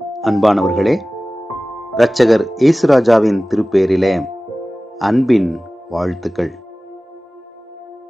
அன்பானவர்களே இரட்சகர் இயேசுராஜாவின் திருப்பேரிலே அன்பின் வாழ்த்துக்கள்.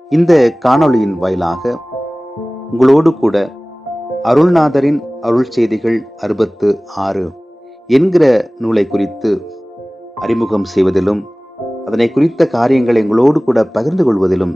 இந்த காணொளியின் வாயிலாக உங்களோடு கூட அருள்நாதரின் அருள் செய்திகள் அறுபத்து ஆறு என்கிற நூலை குறித்து அறிமுகம் செய்வதிலும் அதனை குறித்த காரியங்களை உங்களோடு கூட பகிர்ந்து கொள்வதிலும்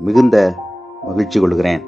மிகுந்த மகிழ்ச்சி கொள்கிறேன்.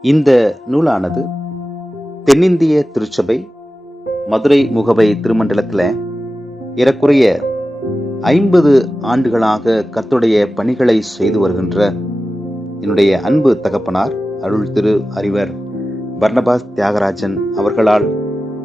இந்த நூலானது தென்னிந்திய திருச்சபை மதுரை முகவை திருமண்டலத்தில் ஏறக்குறைய ஐம்பது ஆண்டுகளாக கத்துடைய பணிகளை செய்து வருகின்ற என்னுடைய அன்பு தகப்பனார் அருள் திரு அறிவர் பர்ணபாஸ் தியாகராஜன் அவர்களால்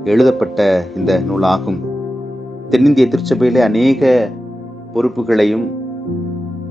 எழுதப்பட்ட இந்த நூலாகும். தென்னிந்திய திருச்சபையிலே அநேக பொறுப்புகளையும்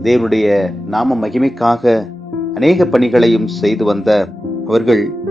தேவனுடைய நாம மகிமைக்காக அநேக பணிகளையும் செய்து வந்த அவர்கள்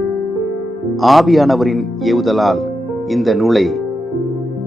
ஆவியானவரின் ஏவுதலால் இந்த நூலை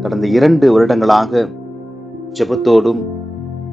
கடந்த இரண்டு வருடங்களாக ஜெபத்தோடும்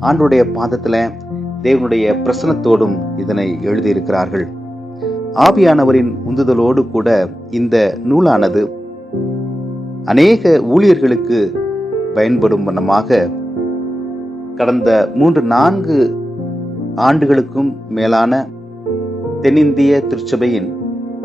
ஆண்டுடைய பாதத்தில் தேவனுடைய பிரசனத்தோடும் இதனை எழுதியிருக்கிறார்கள். ஆவியானவரின் உந்துதலோடு கூட இந்த நூலானது அநேக ஊழியர்களுக்கு பயன்படும் வண்ணமாக கடந்த மூன்று நான்கு ஆண்டுகளுக்கும் மேலான தென்னிந்திய திருச்சபையின்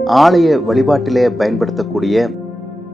ஆலய வழிபாட்டிலே பயன்படுத்தக்கூடிய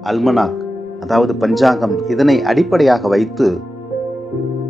அல்மனாக் அதாவது பஞ்சாங்கம் இதனை அடிப்படையாக வைத்து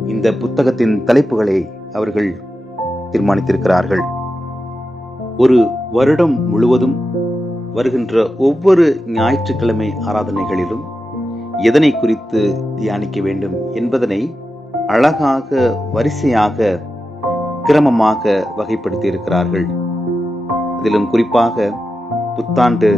இந்த புத்தகத்தின் தலைப்புகளை அவர்கள் தீர்மானித்திருக்கிறார்கள். ஒரு வருடம் முழுவதும் வருகின்ற ஒவ்வொரு ஞாயிற்றுக்கிழமை ஆராதனைகளிலும் எதனை குறித்து தியானிக்க வேண்டும் என்பதனை அழகாக வரிசையாக கிரமமாக வகைப்படுத்தி இருக்கிறார்கள் அதிலும் குறிப்பாக புத்தாண்டு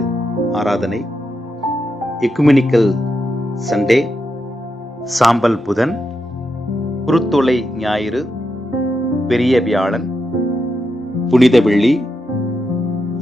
ஆராதனை. எக்குமெனிக்கல் சண்டே சாம்பல் புதன் குருத்தொலை ஞாயிறு பெரிய வியாழன் புனித வெள்ளி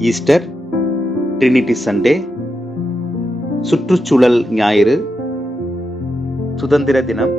ஈஸ்டர் ட்ரினிட்டி சண்டே சுற்றுச்சூழல் ஞாயிறு சுதந்திர தினம்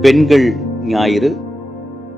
பெண்கள் ஞாயிறு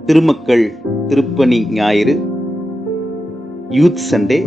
திருமக்கள் திருப்பணி ஞாயிறு யூத் சண்டே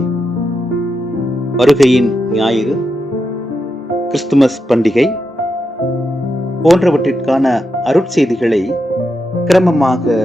வருகையின் ஞாயிறு கிறிஸ்துமஸ் பண்டிகை போன்றவற்றிற்கான அருட்செய்திகளை கிரமமாக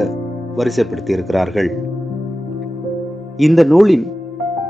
வரிசைப்படுத்தியிருக்கிறார்கள். இந்த நூலின்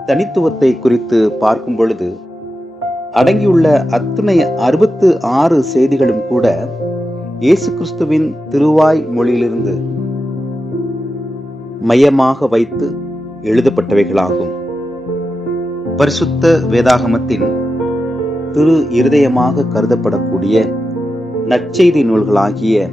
தனித்துவத்தை குறித்து பார்க்கும் பொழுது அடங்கியுள்ள அத்துணை அறுபத்து ஆறு செய்திகளும் கூட இயேசு கிறிஸ்துவின் திருவாய் மொழியிலிருந்து மையமாக வைத்து எழுதப்பட்டவைகளாகும். பரிசுத்த வேதாகமத்தின் திரு இருதயமாக கருதப்படக்கூடிய நற்செய்தி நூல்களாகிய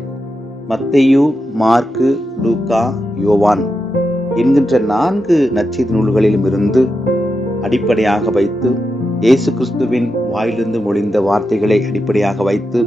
மத்தையு மார்க்கு லூகா யோவான் என்கின்ற நான்கு நற்செய்தி நூல்களிலும் இருந்து அடிப்படையாக வைத்து இயேசு கிறிஸ்துவின் வாயிலிருந்து மொழிந்த வார்த்தைகளை அடிப்படையாக வைத்து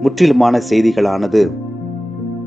முற்றிலுமான செய்திகளானது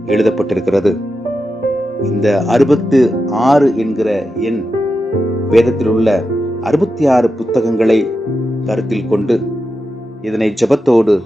எழுதப்பட்டிருக்கிறது. இந்த அறுபத்து ஆறு என்கிற எண் வேதத்தில் உள்ள அறுபத்தி ஆறு புத்தகங்களை கருத்தில் கொண்டு இதனை ஜபத்தோடு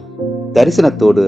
தரிசனத்தோடு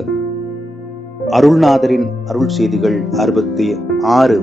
அருள்நாதரின் அருள் செய்திகள் அறுபத்தி ஆறு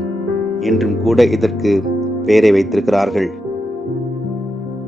என்றும் கூட இதற்கு பெயரை வைத்திருக்கிறார்கள்.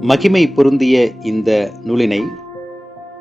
மகிமை பொருந்திய இந்த நூலினை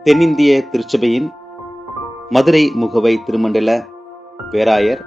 தென்னிந்திய திருச்சபையின் மதுரை முகவை திருமண்டல பேராயர்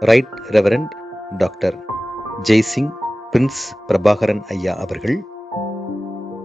right reverend doctor Jeysingh Prince Prabhakaran ஐயா அவர்கள்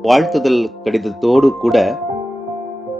வாழ்த்துதல் கடிதத்தோடு கூட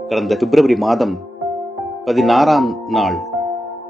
கடந்த பிப்ரவரி மாதம் பதினாறாம் நாள்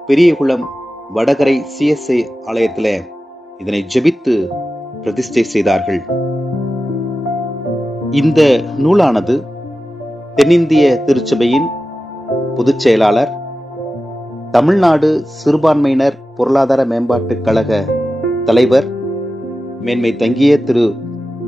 பெரியகுளம் வடகரை சிஎஸ்ஐ ஆலயத்தில் இதனை ஜெபித்து பிரதிஷ்டை செய்தார்கள். இந்த நூலானது தென்னிந்திய திருச்சபையின் பொதுச் செயலாளர் தமிழ்நாடு சிறுபான்மையினர் பொருளாதார மேம்பாட்டுக் கழக தலைவர் மேன்மை தங்கிய திரு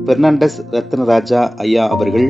பெர்னாண்டஸ் ரத்னராஜா ஐயா அவர்கள்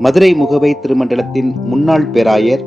மதுரை முகவை திருமண்டலத்தின் முன்னாள் பேராயர்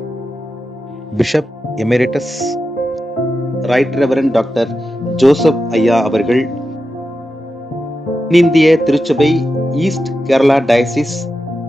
bishop emeritus right reverend doctor Joseph ஐயா அவர்கள் இந்திய திருச்சபை ஈஸ்ட் கேரளா டயசிஸ்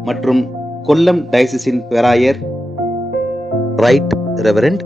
மற்றும் கொல்லம் டயசிஸின் பேராயர் right reverend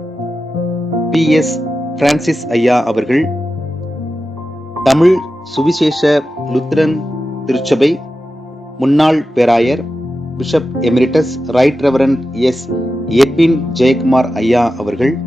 P S Francis ஐயா அவர்கள் தமிழ் சுவிசேஷ லுத்திரன் திருச்சபை முன்னாள் பேராயர் bishop emeritus right reverend S. Edwin Jayakumar ஐயா அவர்கள்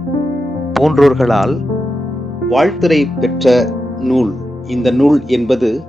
போன்றோர்களால் வாழ்த்துரை பெற்ற நூல். இந்த நூல் என்பது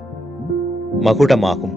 மகுடமாகும்.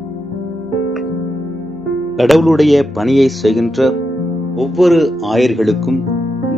கடவுளுடைய பணியை செய்கின்ற ஒவ்வொரு ஆயர்களுக்கும்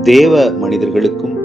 தேவ மனிதர்களுக்கும்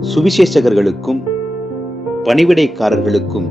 சுவிசேஷகர்களுக்கும் பணிவிடைக்காரர்களுக்கும்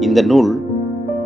இந்த நூல்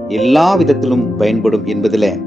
எல்லா விதத்திலும் பயன்படும் என்பதில்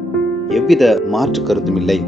எவ்வித மாற்று கருத்தும் இல்லை.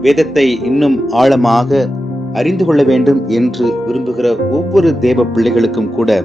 வேதத்தை இன்னும் ஆழமாக அறிந்து கொள்ள வேண்டும் என்று விரும்புகிற ஒவ்வொரு தேவ பிள்ளைகளுக்கும் கூட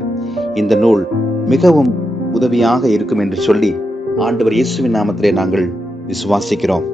இந்த நூல் மிகவும் உதவியாக இருக்கும் என்று சொல்லி ஆண்டவர் இயேசுவின் நாமத்திலே நாங்கள் விசுவாசிக்கிறோம்.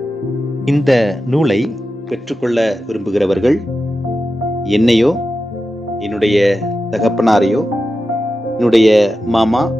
இந்த நூலை பெற்றுக்கொள்ள விரும்புகிறவர்கள் என்னையோ என்னுடைய தகப்பனாரையோ என்னுடைய மாமா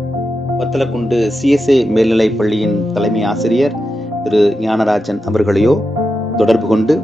வத்தலக்குண்டு சிஎஸ்ஏ மேல்நிலைப் பள்ளியின் தலைமை ஆசிரியர் திரு ஞானராஜன் அவர்களையோ தொடர்பு கொண்டு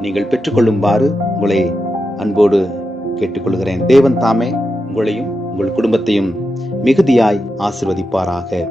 நீங்கள் பெற்றுக்கொள்ளுமாறு உங்களை அன்போடு கேட்டுக்கொள்கிறேன். தேவன் தாமே உங்களையும் உங்கள் குடும்பத்தையும் மிகுதியாய் ஆசிர்வதிப்பாராக.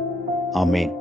ஆமேன்.